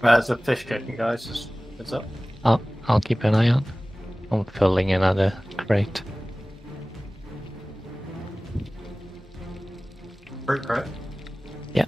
There's a fish cooking, guys. Just heads up. I'll, I'll keep an eye on. I'm filling another crate. Fruit crate. Yeah.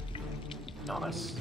Nice.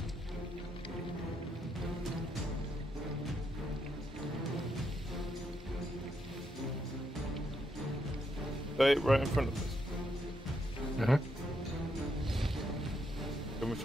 Right, right in front of us. Mm-hmm.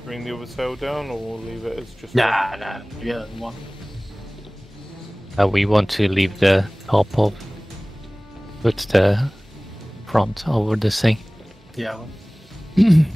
Can we just bring the other sail down or leave it as just Nah, nah. You get one. Uh, we want to leave the top of. Put the front over the thing. Yeah.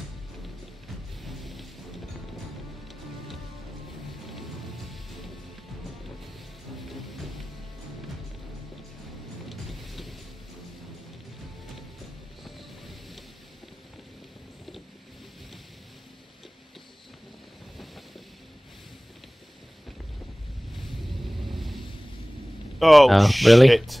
Oh, Oh, really? shit.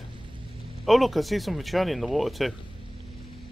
Oh, look, I see something shiny in the water too.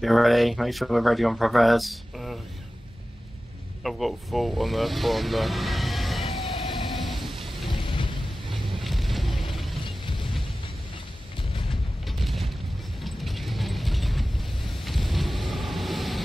Get ready. Make sure we're ready on Proveres. Uh, I've got four on there, full on there.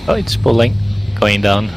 Oh, it's pulling. Going down.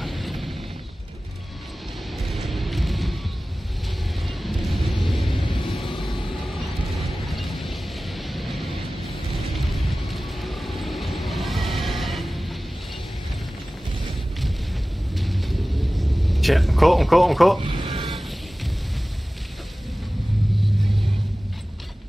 Shit, I'm caught, I'm caught, I'm caught.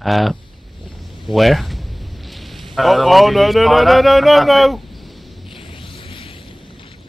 Uh, where? Uh, the oh, one oh no, no, no, no, no, no, no!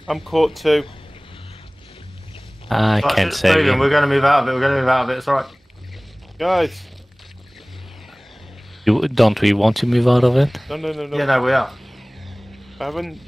I'm caught too. I Right, can't it's save moving. you. We're going to move out of it. We're going to move out of it. It's alright. Guys! you. Don't we want to move out of it? No, no, no, no. Yeah, no, we are. I haven't.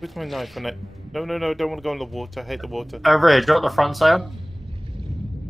Where's my knife on it? No, no, no, don't want to go in the water. I hate the water. Over here, drop the front sail.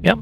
Yep.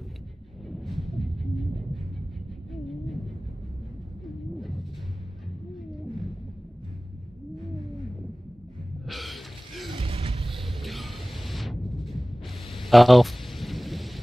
Oh,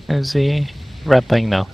is he wrapping now?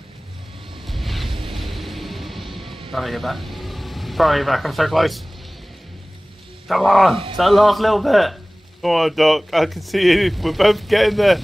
Trying to get back. Trying to get back. I'm so close. Come on. It's that last little bit. Come on, Doc. I can see you. We're both getting there.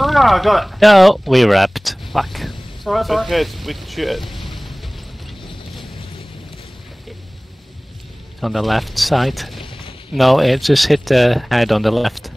Oh, I got it. No, we wrapped. Fuck. It's alright, it's alright. Okay, so we can shoot it. On the left side. No, it just hit the head on the left.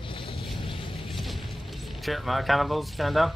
Shit, my cannibals going down.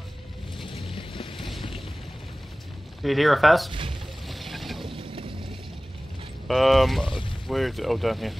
Do you hear a fest? Um, where is it? Oh, down here.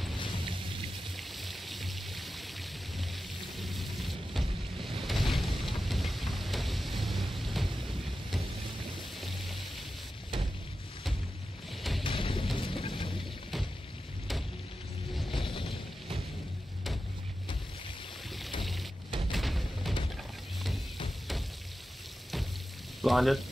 Blinded.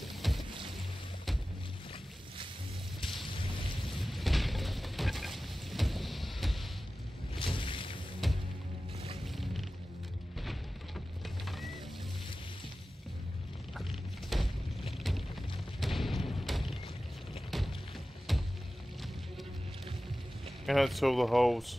And that's all the holes.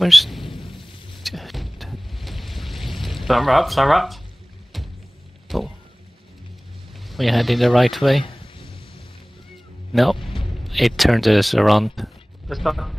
Where's... Sun wrapped, sun wrapped. Oh. We heading the right way? No. It turned us around. This time.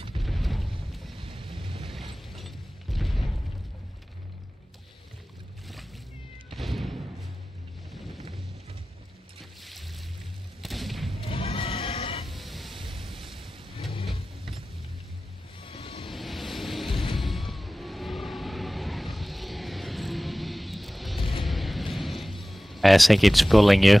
I think it's pulling you.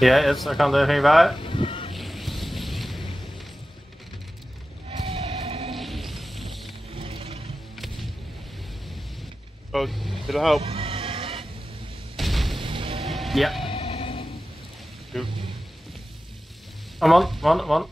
Yeah, it's, I can't do anything about it. oh, did it help? Yep. Good. I'm on, I'm on, I'm on.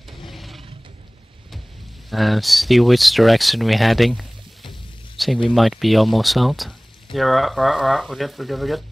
Uh, see which direction we're heading. I think we might be almost out. Yeah, we're out, we're we're. We're good, we're good, we're good.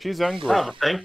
She's angry. That was.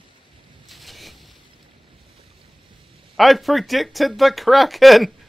I predicted the Kraken!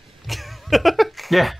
Yeah.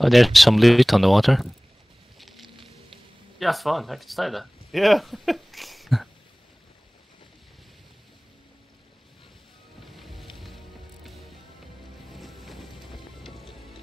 Oh, there's some loot on the water. Yeah, that's fine. I can stay there. yeah.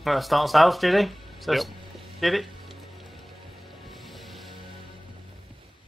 Wanna start sales, Judy? Says, Yep. Judy?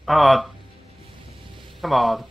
Oh. Ah, Come on.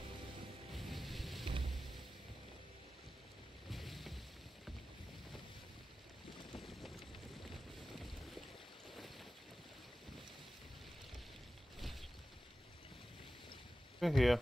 We're here.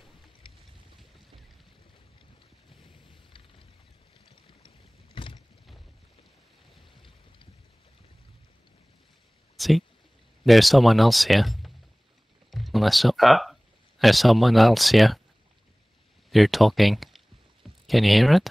See? There's someone else here. Unless so Huh? There's someone else here. They're talking. Can you hear it?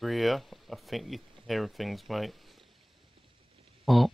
We're. I think you're hearing things, mate. Well,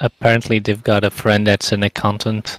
apparently they've got a friend that's an accountant.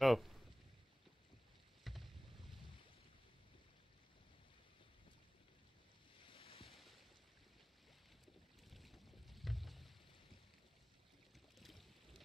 Oh.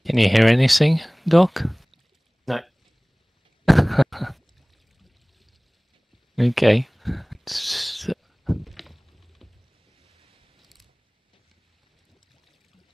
Can you hear anything, Doc? No. Okay. It's-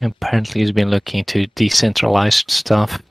Apparently he's been looking into decentralized stuff.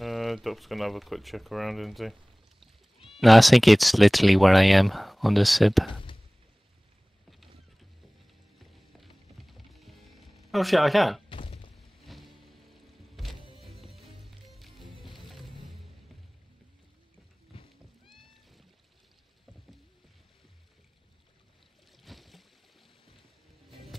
Uh, Doc's gonna have a quick check around, isn't he? No, I think it's literally where I am on the ship. Oh shit, I can.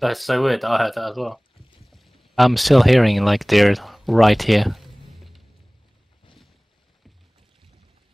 That's so weird. I heard that as well. I'm still hearing like they're right here.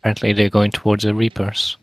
Apparently they're going towards the Reapers.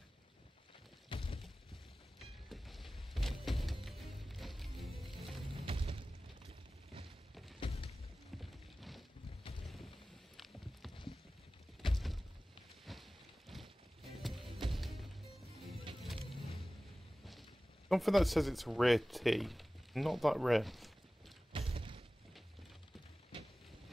Something that says it's rare tea. Not that rare.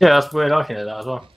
Yeah, that's weird. I can hear that as well.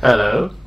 Hello.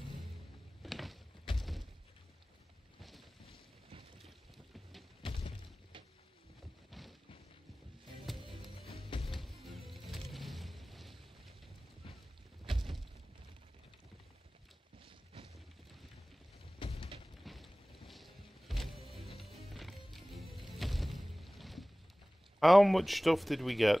How much stuff did we get?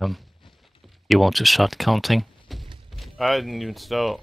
Um, you want to start counting? I didn't even start.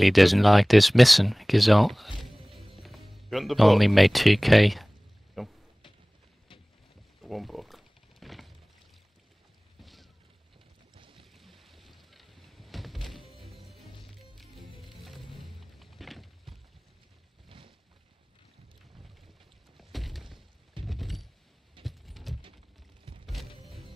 definitely doesn't like this missing because I only made 2k. One book.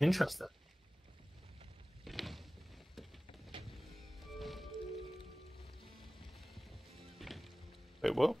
Interesting. Wait, what?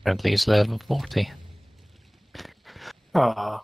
Apparently it's level 40. Ah.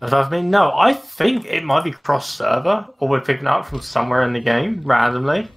Does that mean no? I think it might be cross server, or we're picking up from somewhere in the game randomly.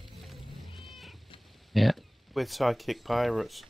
Yeah. With sidekick pirates.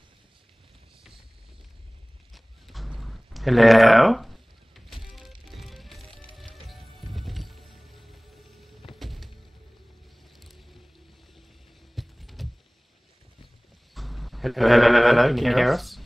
Hello. Hello, hello, hello, hello. Can you hear us?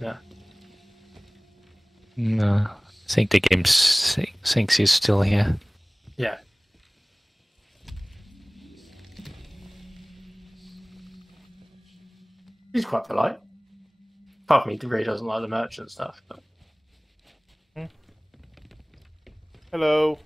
No. No. I think the game thinks he's still here. Yeah. He's quite polite. Apart from he really doesn't like the merchant stuff. But hmm. Hello.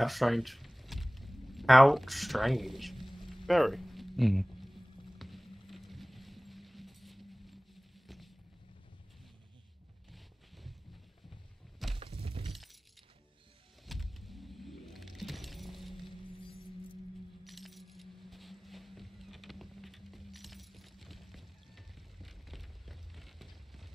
How strange. How strange. Very. Hmm.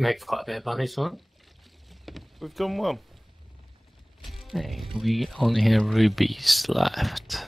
Makes quite a bit of money, son. We've done well. Hey, we only have rubies left.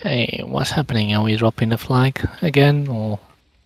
Okay, what's happening? Are we dropping the flag again or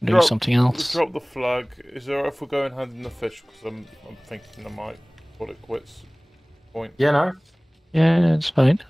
doing Drop- something We else? drop the flag. Is there if we're going hand in the fish? Because I'm, I'm thinking I might call it quits. Point. Yeah, no. Yeah, it's fine.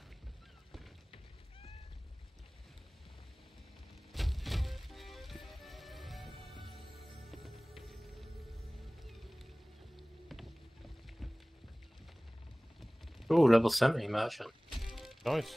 Ooh, level 70 merchant. Nice.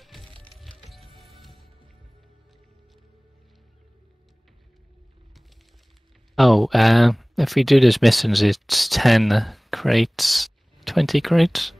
Oh, uh, if we do these missions, it's 10 crates, 20 crates.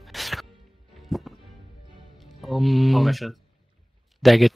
Um, Oh, mission. Dagger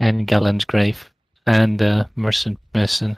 and Galleon's Grave and uh, Merchant Mission.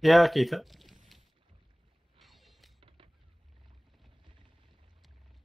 Yeah, keep it.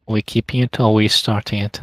Are we keeping it or are we starting it?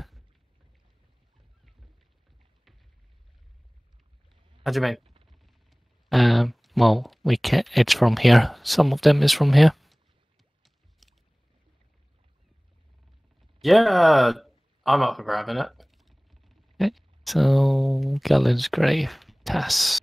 How do you mean? Um, well, we can. It's from here. Some of them is from here. Yeah, I'm up for grabbing it. Okay, So Galleon's Grave, Tass.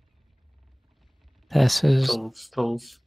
Tass is Tools, tools.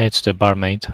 It's the barmaid,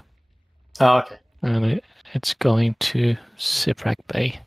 Oh, okay. and it, it's going to Shipwreck Bay.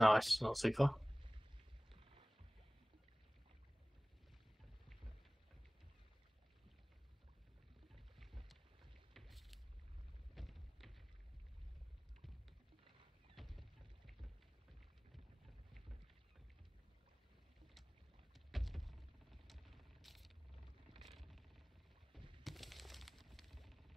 Nice. Not too far.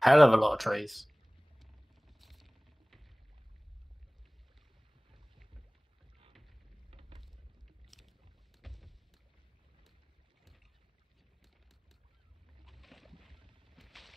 Hell of a lot of trees.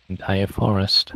Entire forest.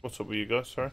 What's up with you guys, sorry?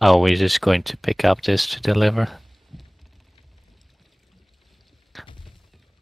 Oh, we're just going to pick up this to deliver.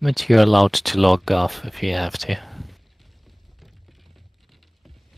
But you're allowed to log off if you have to.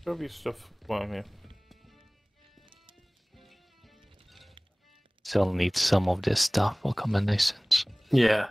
Grab your stuff while I'm here. Still need some of this stuff for combinations. Yeah.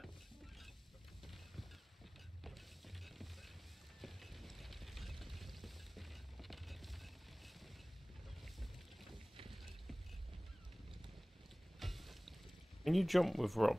Can you jump with Rob?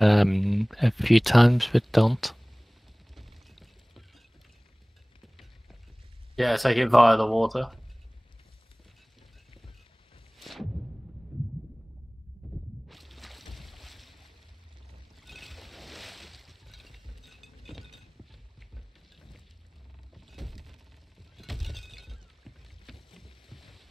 Um, a few times, but don't. Yeah, take it via the water.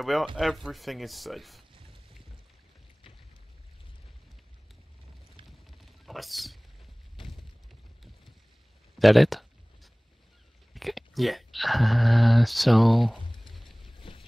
Here we are. Everything is safe. Nice. that it? Okay. Yeah. Uh, so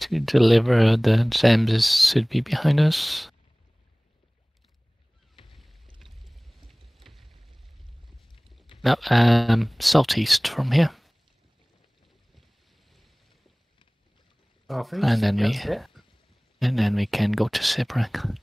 to deliver the Zambis should be behind us. No, um, southeast from here. I And then we- that's it. And then we can go to Siprak.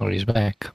Oh, he's back.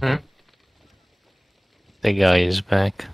Hmm? The guy is back.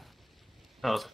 That was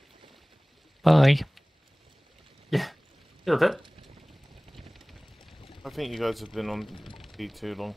Bye. Yeah. A little bit. I think you guys have been on T too long.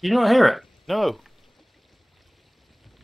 You do not hear it? No.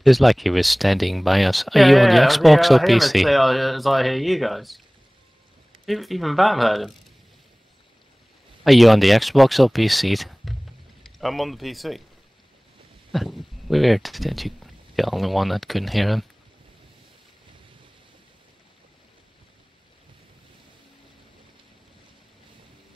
It's like he was standing by us. Are Yeah, you yeah, on the yeah, Xbox yeah, or I hear PC? clear uh, As I hear you guys. E- Even Bam heard him. Are you on the Xbox or PC? I'm on the PC. Weird that you the only one that couldn't hear him.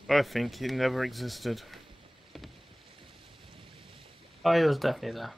I think it never existed. Oh, he was definitely there.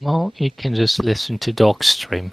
Well, you can just listen to Dog stream.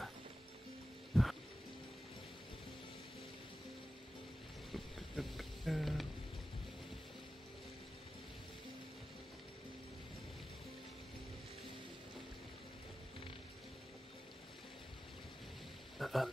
Uh,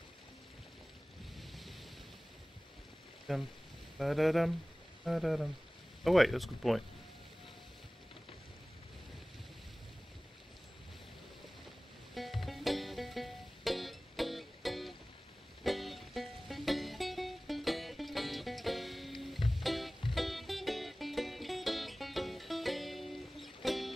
Dum, ba-da-dum, ba-da-dum. Oh wait, that's a good point.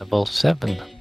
Level 7.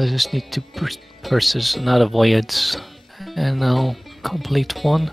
I just need to pur- purchase another voyage and I'll complete one.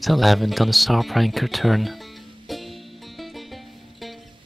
Still haven't done a Sharp Ranker turn.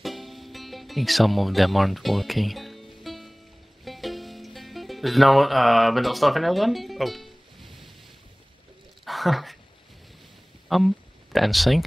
I think some of them aren't working. There's no, uh, we're not stopping there then? Oh. I'm dancing.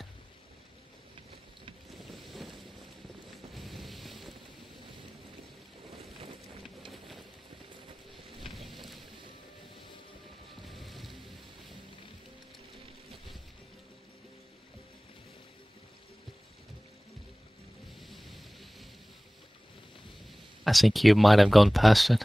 I think you might have gone past it.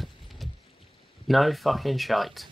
no fucking shite.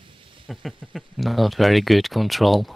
Not very good control.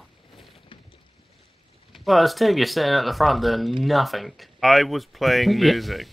Well, there's two of you sitting at the front doing nothing. I was playing music.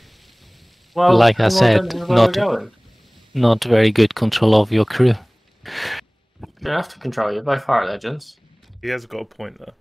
Well, Like I said, then, where we're not- Not very good control of your crew. You don't have to control you by fire legends. He has got a point there.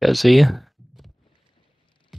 Does he?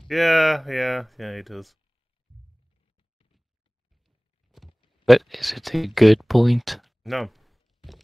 Yeah, yeah, yeah, he does. But is it a good point? No.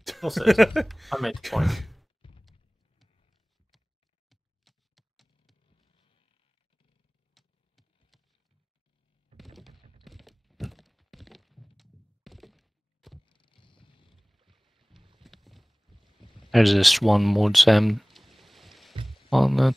Of course it is. I made the point. There's just one more gem on the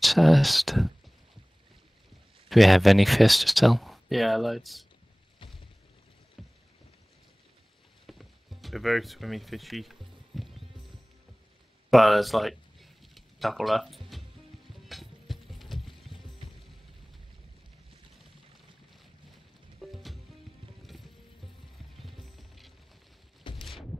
test. Do we have any fish to sell? Yeah, loads. They're very swimmy fishy. But there's like a couple left.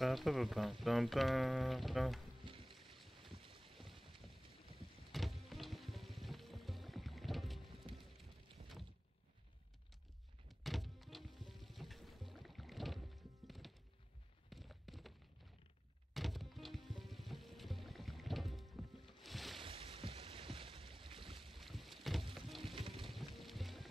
Ba, ba, ba,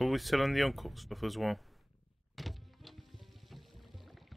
Are we selling the uncooked stuff as well?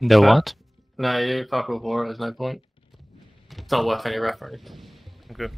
The Huh? what? No, you fuck with war, there's no point. It's not worth any reference. Okay.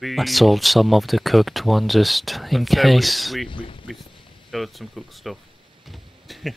We, I sold some of the cooked one just in I'd case. We, we, we, we sold some cooked stuff. oh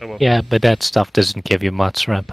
well. Yeah, but that stuff doesn't give you much ramp.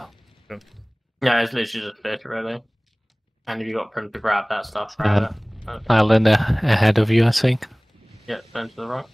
Yeah, it's literally just fish, really. And if you got print to grab that stuff, uh, grab it. Okay. Island uh, ahead of you, I think. Yeah, turn to the right.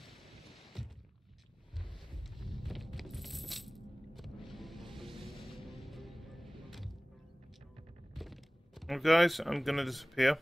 Well, guys, I'm gonna disappear.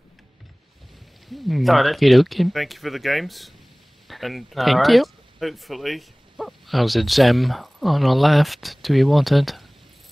Sorry, You okay? Thank you for the games, and Thank Alright. you. hopefully, How's a gem on our left? Do we want it?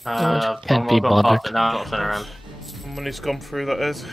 Uh, Can't be bothered. it now, I'm not turning around. some money's gone through. That is.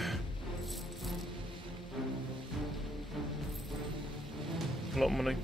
A lot of money.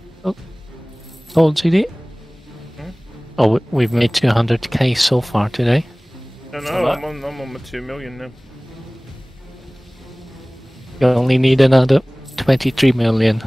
Old GD? Hmm? Oh, we- we've made 200k so far today. No, no, I'm on, I'm on my two million now. You only need another 23 million.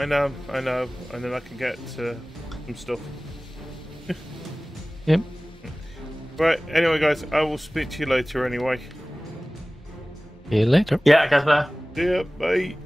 I know, I know, and then I can get uh, some stuff. Yep. Right. Anyway, guys, I will speak to you later. Anyway. See you later. Yeah, I guess there. See ya. Bye.